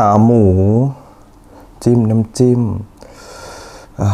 ขาหมู จิ้มน้ำจิ้มอ่า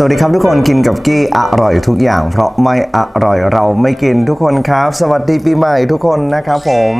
สวัสดีครับทุกคนกินกับกี้อร่อยทุกอย่าง เพราะไม่อร่อยเราไม่กินทุกคนครับ สวัสดีปีใหม่ทุกคนนะครับผม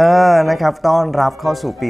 อ่านะครับต้อนรับเข้าสู่ปี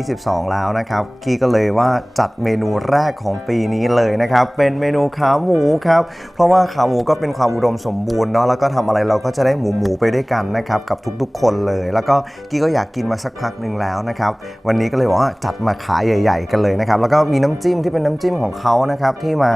2022 แล้วนะครับ กี้ก็เลยว่าจัดเมนูแรกของปีนี้เลยนะครับ เป็นเมนูขาหมูครับ เพราะว่าขาหมูก็เป็นความอุดมสมบูรณ์เนาะแล้วก็ทำอะไรเราก็จะได้หมูหมูไปด้วยกันนะครับกับทุกๆ คนเลย แล้วก็กี้ก็อยากกินมาสักพักหนึ่งแล้วนะครับ วันนี้ก็เลยบอกว่าจัดมาขายใหญ่ ๆ กันเลยนะครับแล้วก็มีน้ำจิ้มที่เป็นน้ำจิ้มของเขานะครับที่มา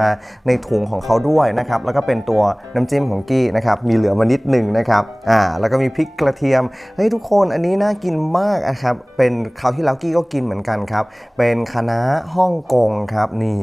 ในถุงของเขาด้วยนะครับแล้วก็เป็นตัวน้ำจิ้มของกี้นะครับมีเหลือมานิดหนึ่งนะครับอ่าแล้วก็มีพริกกระเทียมเฮ้ยทุกคนอันนี้น่ากินมากนะครับเป็นคราวที่แล้วกี้ก็กินเหมือนกันครับเป็นคะน้าฮ่องกงครับนี่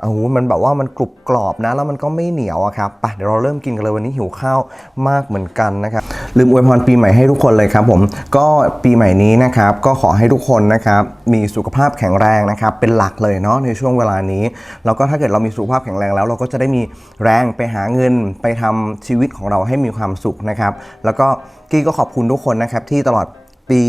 โอ้โหมันแบบว่ามันกรุบกรอบนะ แล้วมันก็ไม่เหนียวอะครับไปเดี๋ยวเราเริ่มกินกันเลยวันนี้หิวข้าวมากเหมือนกันนะครับ ลืมอวยพรปีใหม่ให้ทุกคนเลยครับผมก็ปีใหม่นี้นะครับก็ขอให้ทุกคนนะครับมีสุขภาพแข็งแรงนะครับเป็นหลักเลยเนาะในช่วงเวลานี้แล้วก็ถ้าเกิดเรามีสุขภาพแข็งแรงแล้ว เราก็จะได้มีแรงไปหาเงินไปทำชีวิตของเราให้มีความสุขนะครับแล้วก็กี้ก็ขอบคุณทุกคนนะครับที่ตลอดปี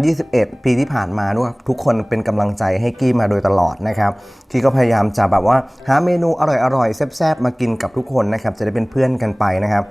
2021 ปีที่ผ่านมาด้วยทุกคนเป็นกำลังใจให้กี้มาโดยตลอดนะครับกี้ก็พยายามจะแบบว่าหาเมนูอร่อยๆแซ่บๆมากินกับทุกคนนะครับจะได้เป็นเพื่อนกันไปนะครับ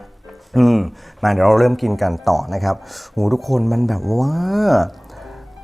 อืมมาเดี๋ยวเราเริ่มกินกันต่อนะครับโหทุกคนมันแบบว่า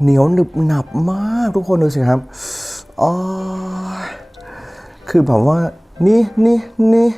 เหนียวหนึบหนับมากทุกคนดูสิครับอ๋อคือแบบว่า นี่นี่นี่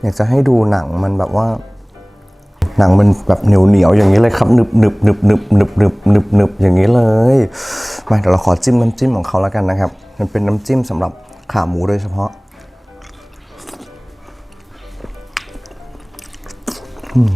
อยากจะให้ดูหนังมันแบบว่า หนังมันแบบเหนียวเหนียวอย่างนี้เลยครับหนึบหนึบหนึบหนึบหนึบหนึบหนึบหนึบอย่างนี้เลย มาเดี๋ยวเราขอจิ้มน้ำจิ้มของเขาแล้วกันนะครับ มันเป็นน้ำจิ้มสำหรับขาหมูโดยเฉพาะ อืม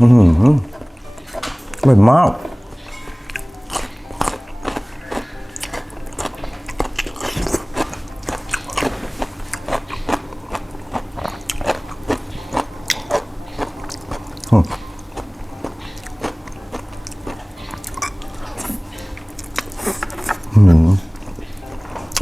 อืมอร่อยมาก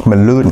มันลื่น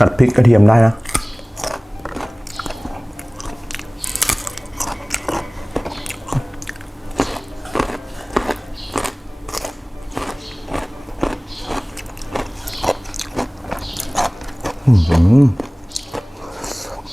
กัดพริกกระเทียมได้นะ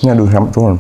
เนี่ยดูครับทุกคน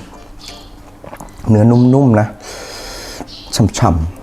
เนื้อนุ่มๆนะฉ่ำๆ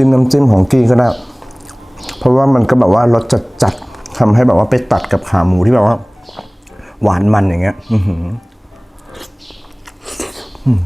จิ้มน้ำจิ้มของกี้ก็ได้ เพราะว่ามันก็แบบว่ารสจัดจัดๆทำให้แบบว่าไปตัดกับขาหมูที่แบบว่า หวานมันอย่างเงี้ย อือออืม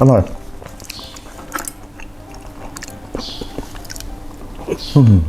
อร่อยอืม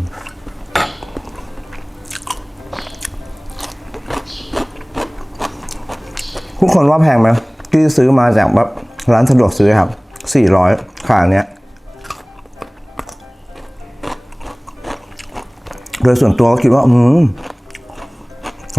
ทุกคนว่าแพงไหมที่ซื้อมาจากแบบร้านสะดวกซื้อครับสี่ร้อย ขาเนี้ย โดยส่วนตัวก็คิดว่า อืม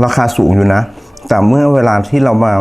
ราคาสูงอยู่นะ แต่เมื่อเวลาที่เรามา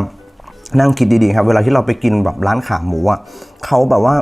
นั่งคิดดีๆครับ เวลาที่เราไปกินแบบร้านขาหมูอะเขาแบบว่า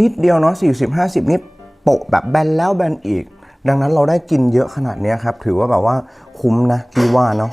นิดเดียวเนาะสี่สิบห้าสิบนิดโปะแบบแบนแล้วแบนอีก ดังนั้นเราได้กินเยอะขนาดนี้ครับ ถือว่าแบบว่าคุ้มนะพี่ว่าเนาะ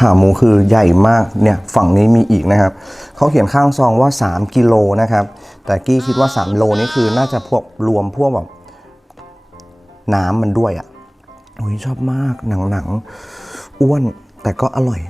ขาหมูคือใหญ่มากเนี่ยฝั่งนี้มีอีกนะครับเขาเขียนข้างซองว่า 3 กิโลนะครับ แต่กี้คิดว่า 3 โลนี่คือน่าจะพวกรวมพวกแบบน้ำมันด้วยอะ่ะโอ้ยชอบมากหนังหนังๆอ้วนแต่ก็อร่อย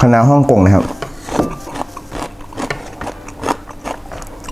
คณะฮ่องกงนะครับ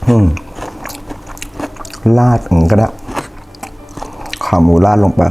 อืมลาดอย่างก็ได้ขาหมูลาดลงไป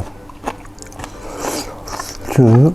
ชืบ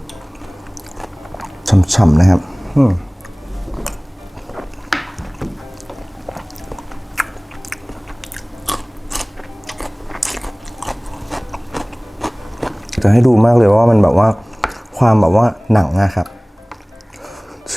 ช่ำๆนะครับ อืมจะให้ดูมากเลยว่ามันแบบว่าความแบบว่าหนังอะครับ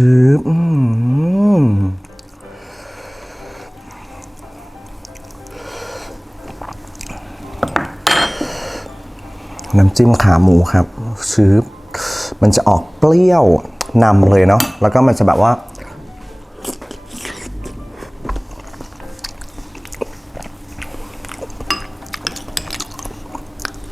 ซื้อืมน้ำจิ้มขาหมูครับชืบมันจะออกเปรี้ยวนำเลยเนาะแล้วก็มันจะแบบว่า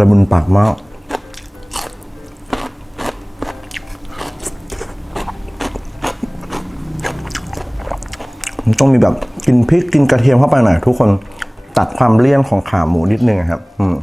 ระบุนปากมากมันต้องมีแบบกินพริกกินกระเทียมเข้าไปหน่อยทุกคนตัดความเลี่ยนของขาหมูนิดนึงครับ อืม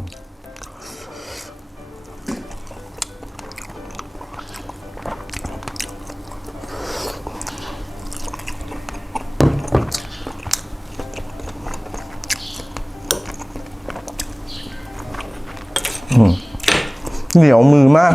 เหนียวมือมาก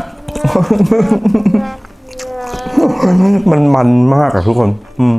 มันมันมากอะทุกคน อืม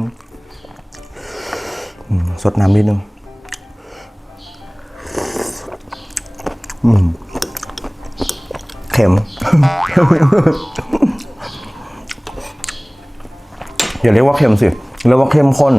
สดน้ำนิดนึงอืมเค็ม อย่าเรียกว่าเค็มสิ เรียกว่าเข้มข้น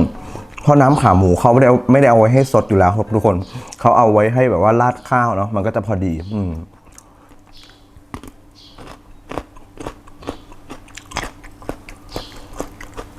เพราะน้ำขาหมูเขาไม่ได้เอาไม่ได้เอาไว้ให้สดอยู่แล้วครับทุกคน เขาเอาไว้ให้แบบว่าราดข้าวเนาะ มันก็จะพอดี อืม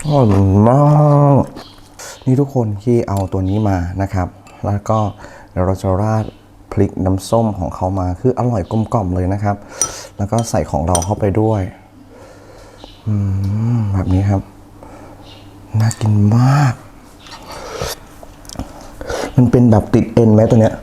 อร่อยมากนี่ทุกคนที่เอาตัวนี้มานะครับ แล้วก็เดี๋ยวเราจะราดพริกน้ำส้มของเขามาคืออร่อยกลมกล่อมเลยนะครับ แล้วก็ใส่ของเราเข้าไปด้วยแบบนี้ครับ น่ากินมาก มันเป็นแบบติดเอ็นไหมตัวเนี้ย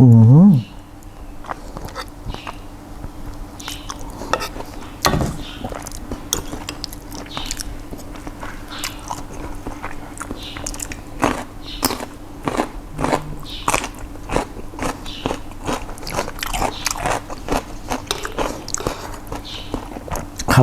อืม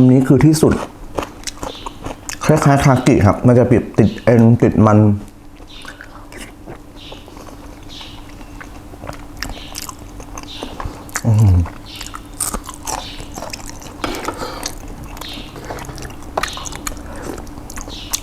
ำนี้คือที่สุด คล้ายๆคากิครับ มันจะปิดติดเอ็นติดมัน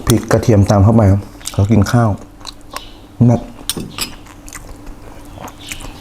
พริกกระเทียมตามเข้าไปครับเรากินข้าวแบบ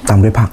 ตามด้วยผัก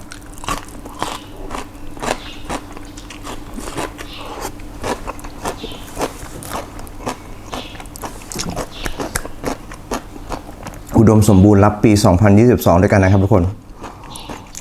อุดมสมบูรณ์รับปี 2022 ด้วยกันนะครับทุกคน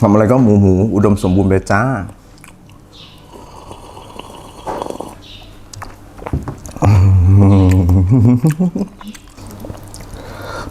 ทำอะไรก็หมูหมูอุดมสมบูรณ์ไปจ้า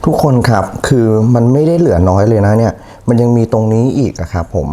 ทุกคนครับคือมันไม่ได้เหลือน้อยเลยนะเนี่ย มันยังมีตรงนี้อีกอะครับผม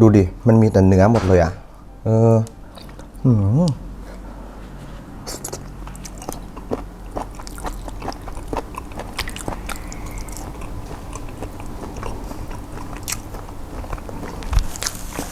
ดูดิ มันมีแต่เนื้อหมดเลยอะเออ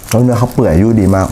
แล้วเนื้อเขาเปื่อยยุ่ยดีมาก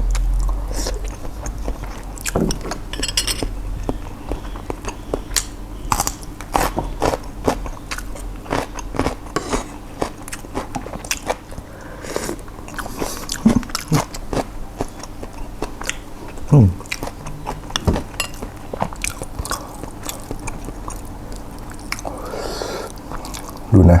ดูนะ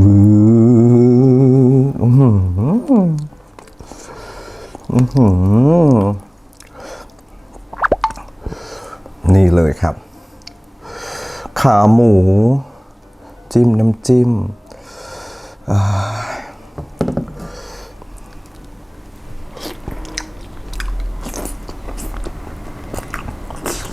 วืนี่เลยครับ ขาหมู จิ้มน้ำจิ้มอ่า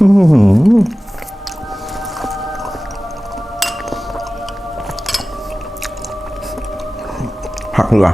ผักเหลือ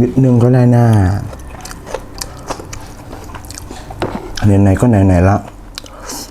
นิดนึงก็ได้หน้า ไหนๆก็ไหนๆละ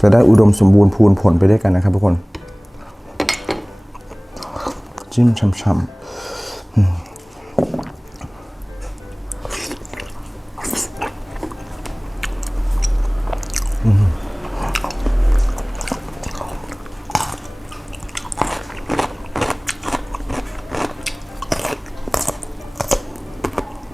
จะได้อุดมสมบูรณ์พูนผลไปด้วยกันนะครับทุกคน จิ้มช่ำ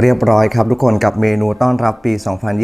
เรียบร้อยครับทุกคนกับเมนูต้อนรับปี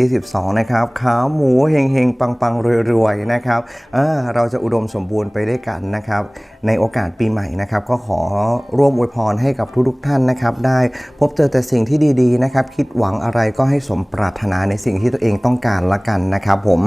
2022 นะครับขาหมูเฮงเฮงปังปังรวยๆ นะครับเราจะอุดมสมบูรณ์ไปด้วยกันนะครับ ในโอกาสปีใหม่นะครับก็ขอร่วมอวยพรให้กับทุกๆท่านนะครับได้พบเจอแต่สิ่งที่ดีๆนะครับคิดหวังอะไรก็ให้สมปรารถนาในสิ่งที่ตัวเองต้องการละกันนะครับผม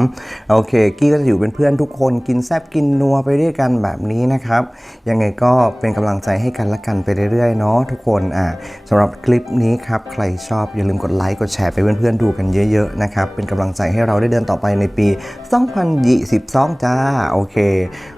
โอเคกี้ก็จะอยู่เป็นเพื่อนทุกคนกินแซบกินนัวไปด้วยกันแบบนี้นะครับยังไงก็เป็นกำลังใจให้กันละกันไปเรื่อยๆเนาะทุกคนอ่าสำหรับคลิปนี้ครับใครชอบอย่าลืมกดไลค์กดแชร์ไปเพื่อนๆดูกันเยอะๆนะครับเป็นกำลังใจให้เราได้เดินต่อไปในปี 2022 จ้าโอเค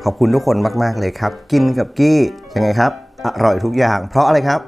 ขอบคุณทุกคนมากๆเลยครับกินกับกี้ยังไงครับ อร่อยทุกอย่าง เพราะอะไรครับ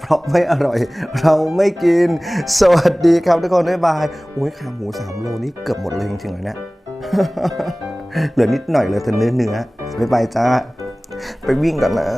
เพราะไม่อร่อย เราไม่กิน สวัสดีครับทุกคนบ๊ายบายโอ้ยขาหมู3โลนี่เกือบหมดเลยจริงๆเลยเนี่ยเหลือนิดหน่อยเลยแต่เนื้อเนื้อบ๊ายบายจ้าไปวิ่งก่อนนะ